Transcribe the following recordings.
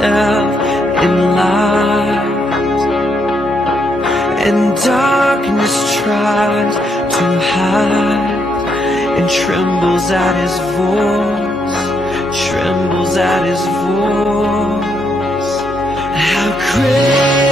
in light, and darkness tries to hide, and trembles at his voice, trembles at his voice. How great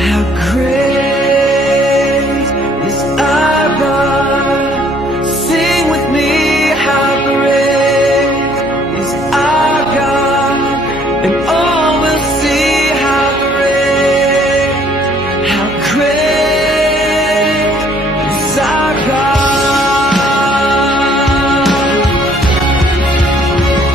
How great.